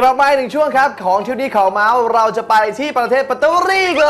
กลับมาอีกหนึ่งช่วงครับของทิวดีของเมาส์เราจะไปที่ประเทศปาโตริโก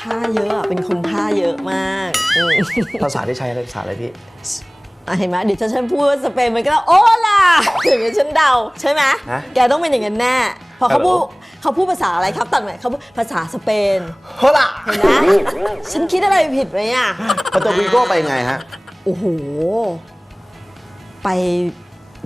ท่าเยอะอะเป็นคนท่าเยอะมากอืมภาษาที่ใช้อะไรภาษาอะไรพี่ อะเห็นไหมเดี๋ยวถ้าฉันพูดสเปนมันก็โอ้ล่ะอย่างนี้ฉันเดาใช่ไหมฮะแกต้องเป็นอย่างนั้นแน่พอเขาฮัลโหลพูดเขาพูดภาษาอะไรครับตัดไหนเขาพูดภาษาสเปนโฮล่ะเห็นไหมฉันคิดอะไรผิดไหมอะ ปาโตริโกไปไงฮะ โอ้โห ไป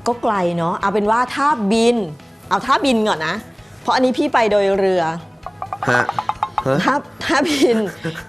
ก็ไกลเนาะเอาเป็นว่าถ้าบิน เอาถ้าบินก่อนนะ เพราะอันนี้พี่ไปโดยเรือฮะฮะถ้าถ้าบิน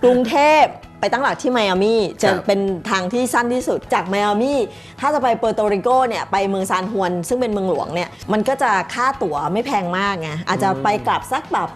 กรุงเทพไปตั้งหลักที่ไมอามี่จะครับเป็นทางที่สั้นที่สุดจากไมอามี่ถ้าจะไปเปอร์โตริโกเนี่ยไปเมืองซานฮวน ซึ่งเป็นเมืองหลวงเนี่ยมันก็จะค่าตั๋วไม่แพงมากไงอาจจะไปกลับสักแบบ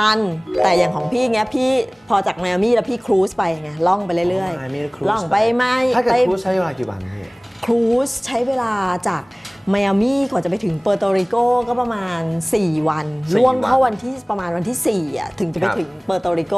8,000 แต่อย่างของพี่เงี้ยพี่พอจากไมอามี่แล้วพี่ครูซไปไงล่องไปเรื่อยอ๋อ Miami cruise ล่องไปไหมถ้าเกิดไป ครูซใช้เวลากี่วันพี่ ครูซใช้เวลาจาก ไมอามี่กว่าจะไปถึงเปอร์โตริโกก็ประมาณ 4 วันสี่ล่วงวันเข้าวันที่ประมาณวันที่4อะถึงจะไปครับ ถึงเปอร์โตริโก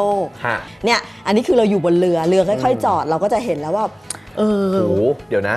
ฮะเนี่ยอันนี้คือเราอยู่บนเรือเรือค่อยๆจอดเราก็จะเห็นแล้วว่าเออ โอ้โหเดี๋ยวนะ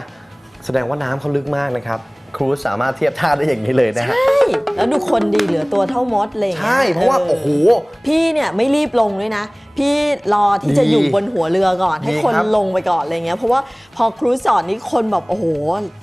แสดงว่าน้ำเขาลึกมากนะครับ ครูซสามารถเทียบท่าได้อย่างนี้เลยนะฮะใช่แล้วดูคนดีเหลือตัวเท่ามดอะไรอย่างเลยใช่ เพราะว่าโอ้โห พี่เนี่ยไม่รีบลงด้วยนะ พี่รอที่จะดีอยู่บนหัวเรือก่อน ให้ดีคนครับลงไปก่อนอะไรเงี้ย เพราะว่าพอครูซจอดนี่คนแบบโอ้โห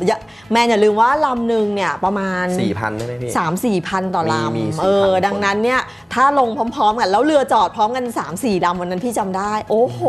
อย่าแมนอย่าลืมว่าลำหนึ่งเนี่ยประมาณ สี่พันได้ไหมพี่สามสี่พันต่อมีมีลำ4,000เออคนดังนั้นเนี่ยถ้าลงพร้อมๆกัน แล้วเรือจอดพร้อมกัน 3 4ลำวันนั้นพี่จำได้ โอ้โห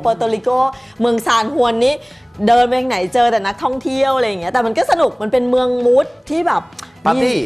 เปอร์โตริโกเมืองซานฮวนนี้เดินไปทางไหนเจอแต่นักท่องเที่ยวอะไรอย่างเงี้ยแต่มันก็สนุกมันเป็นเมืองมูดที่แบบปาร์ตี้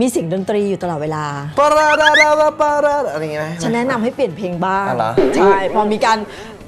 มีเสียงดนตรีอยู่ตลอดเวลา ปาราดาดาดาปาราดาอะไรอย่างเงี้ยไหม ฉันแนะนำให้เปลี่ยนเพลงบ้างอ๋อเหรอ ใช่พอมีการ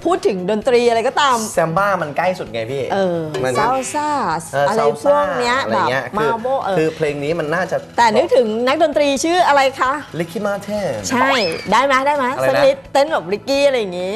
พูดถึงดนตรีอะไรก็ตาม แซมบ้ามันใกล้สุดไงพี่เออมันซาลซ่าเอออะไรซาลพซ่าวกเนี้ยอะไรแบบเงี้ยมาคือโบเอคืออเพลงนี้มันน่าจะแต่นึกถึงนักดนตรีชื่ออะไรคะ ลิกกี้มาเทน ใช่ ได้ไหมได้ไหมอะไรนะสกนิดเต้นแบบริกกี้อะไรอย่างงี้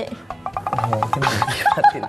โอ้โหที่มันลิกกี้มาติน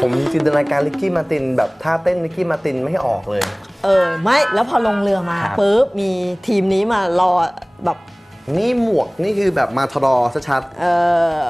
ผมจินตนาการลิกกี้มาตินแบบท่าเต้นลิกกี้มาตินไม่ออกเลย เออไม่แล้วพอลงเรือมาครับ ปุ๊บมีทีมนี้มารอแบบนี่หมวกนี่คือแบบมาทรอชัดเออ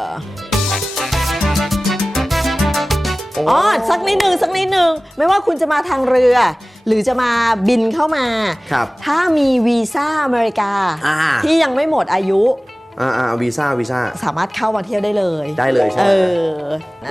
ๆอ๋อสักนิดนึงสักนิดนึงไม่ว่าคุณจะมาทางเรือ หรือจะมาบินเข้ามา ครับ ถ้ามีวีซ่าอเมริกา อ่า ที่ยังไม่หมดอายุ อ่าอ่าวีซ่าวีซ่าสามารถเข้ามาเที่ยวได้เลยได้เลยใช่ไหมเออ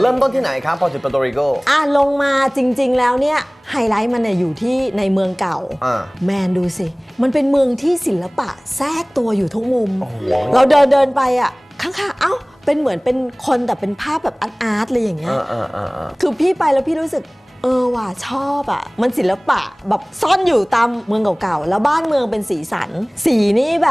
เริ่มต้นที่ไหนครับ พอถึงปาโตริโกอะลงมาจริง ๆ แล้วเนี่ยไฮไลท์มันเนี่ยอยู่ที่ในเมืองเก่าอ่าแมนดูสิ มันเป็นเมืองที่ศิลปะแทรกตัวอยู่ทุกมุมโอ้โหเราเดินเดินไปอะข้างๆเอ้าเป็นเหมือนเป็นคนแต่เป็นภาพแบบอาร์ตอาร์ตเลยอย่างเงี้ยอ่าอ่าอ่าอ่าคือพี่ไปแล้วพี่รู้สึก เออว่ะชอบอะ มันศิลปะแบบซ่อนอยู่ตามเมืองเก่าๆ แล้วบ้านเมืองเป็นสีสัน สีนี่แบ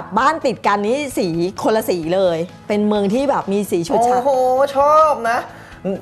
บบ้านติดกันนี่สีคนละสีเลย เป็นเมืองที่แบบมีสีฉูดโอ้ฉาด โหชอบนะ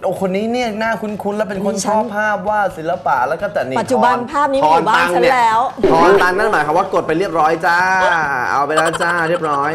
โอ้คนนี้เนี่ยหน้าคุ้นๆ แล้วเป็นคนดิชฉันอบภาพวาดศิลปะแล้วก็แต่นี่ปัจจุบันทอภาพนี้ทมีอยู่บ้านตังค์ฉันเยแล้ว ทอนตังค์นั่นหมายความว่ากดไปเรียบร้อยจ้า เอาไปแล้วจ้าเรียบร้อย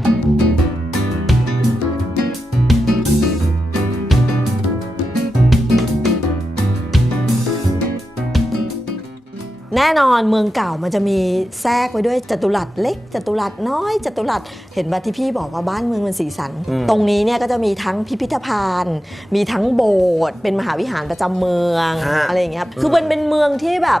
แน่นอนเมืองเก่ามันจะมีแทรกไว้ด้วยจัตุรัสเล็กจัตุรัสน้อยจัตุรัสเห็นบัที่พี่บอกว่าบ้านเมืองมันสีสันอืมตรงนี้เนี่ยก็จะมีทั้งพิพิธภัณฑ์ มีทั้งโบสถ์เป็นมหาวิหารประจำเมืองฮะอะไรอย่างเงี้ยคือมันเป็นเมืองที่แบบ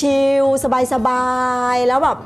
ชิลๆสบายๆแล้วแบบ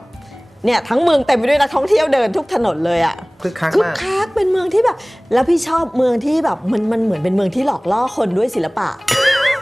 เนี่ยทั้งเมืองเต็มไปด้วยนักท่องเที่ยวเดินทุกถนนเลยอะคึกคักคึกมากคักเป็นเมืองที่แบบ แล้วพี่ชอบเมืองที่แบบมันมันเหมือนเป็นเมืองที่หลอกล่อคนด้วยศิลปะ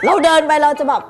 เราเดินไปเราจะแบบ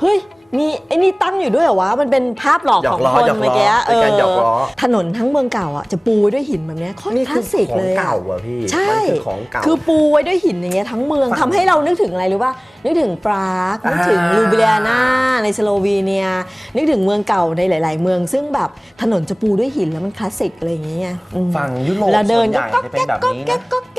เฮ้ย มีไอ้นี่ตั้งอยู่ด้วยเหรอวะ มันเป็นภาพหลอกหยขออกงล้อคนหยอกล้อเมื่อกี้เป็นการหยอกล้อ ถนนทั้งเมืองเก่าอะจะปูไว้ด้วยหินแบบเนี้ยโคตรนี่คคืลาอสสิกของเลยเก่าอะพี่ใช่ มันคือของเก่า คือปูไว้ด้วยหินอย่างเงี้ยทั้งเมืองฝั่งทำให้เรานึกถึงอะไรรู้ป่ะ นึกถึงปรากนึกถึงอ่า ลูเบียนาในสโลวีเนีย นึกถึงเมืองเก่าในหลาย ๆ เมือง ซึ่งแบบถนนจะปูด้วยหินแล้วมันคลาสสิกอะไรอย่างเงี้ยอืมฝั่งยุโรปเวลาเดินส่วนใหก็ญ่ก๊อกจะเป็นแก๊กแบบก๊อกนี้แก๊นะ กก๊อกแ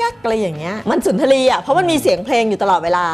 ก๊กอะไรอย่างเงี้ย มันสุนทรีย์อะ เพราะมันมีเสียงเพลงอยู่ตลอดเวลา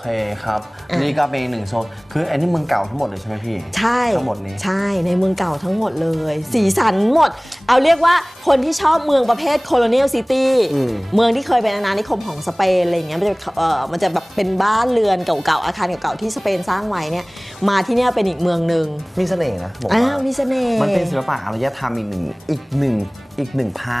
เคครับ อะ นี่ก็เป็นอีกหนึ่งโซนคืออันนี้เมืองเก่าทั้งหมดเลยใช่ไหมพี่ ใช่ทั้งหมดนี้ ใช่ในเมืองเก่าทั้งหมดเลย สีสันหมด เอาเรียกว่าคนที่ชอบเมืองประเภท colonial city อืมเมืองที่เคยเป็นอาณานิคมของสเปนอะไรอย่างเงี้ยมันจะเอ่อมันจะแบบเป็นบ้านเรือนเก่าๆอาคารเก่าๆที่สเปนสร้างไว้เนี่ยมาที่เนี่ยเป็นอีกเมืองหนึ่งมีเสน่ห์นะผมอ้าว่าวมีเสน่ห์ มันเป็นศิลปะอารยธรรมอีกหนึ่งอีกหนึ่งอีกหนึ่งพา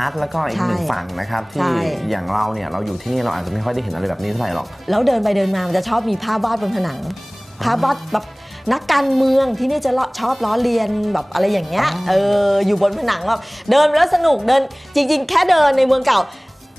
ร์ทแล้วก็อีกหนึ่งใช่ฝั่งนะครับ ใช่ ที่อย่างเราเนี่ยเราอยู่ที่นี่เราอาจจะไม่ค่อยได้เห็นอะไรแบบนี้เท่าไหร่หรอก แล้วเดินไปเดินมามันจะชอบมีภาพวาดบนผนัง ภาพวาดแบบ นักการเมืองที่นี่จะเลาะชอบล้อเลียนแบบอะไรอย่างเงี้ยเอออยู่บนผนังแบบเดินแล้วสนุกเดินจริง ๆ แค่เดินในเมืองเก่า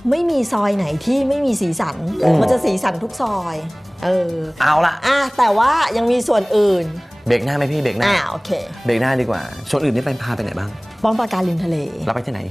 ไม่มีซอยไหนที่ไม่มีสีสันอืมมันจะสีสันทุกซอย เออเอาละอะแต่ว่ายังมีส่วนอื่นเบรกหน้าไหมพี่เบรกหน้าอ่าโอเคเบรกหน้าดีกว่าส่วนอื่นนี่ไปพาไปไหนบ้างป้อมปราการริมทะเลเราไปที่ไหน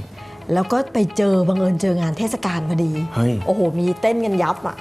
แล้วก็ไปเจอบังเอิญเจองานเทศกาลพอดี เฮ้ย โอ้โห มีเต้นกันยับอะ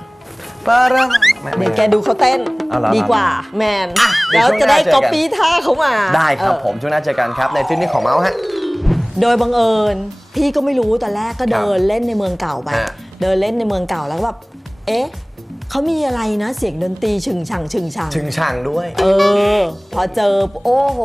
ปาระไม่ไม่ เดี๋ยวแกดูเขาเต้นเอาเหรอดีกว่าแมนอะเดี๋ยวแล้วช่วงจะได้หน้าเจอกัน ก๊อปปี้ท่าเขามาได้ครับเออผมช่วงหน้าเจอกันครับ ในที่นี้ของเมาส์ฮะ โดยบังเอิญ พี่ก็ไม่รู้ตอนแรกก็เดินเล่นในเมืองเก่าไปฮะ เดินเล่นในเมืองเก่าแล้วก็แบบเอ๊ะเขามีอะไรนะเสียงดนตรีชึงชังชึงชัง ถึงช่างด้วย เออ พอเจอโอ้โห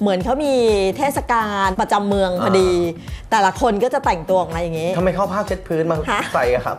เหมือนเขามีเทศกาลประจำเมืองพอดี แต่ละคนก็จะแต่งตัวออกมาอย่างงี้ ทำไมเข้าผ้าเช็ดพื้นมาฮะ ใส่อะครับ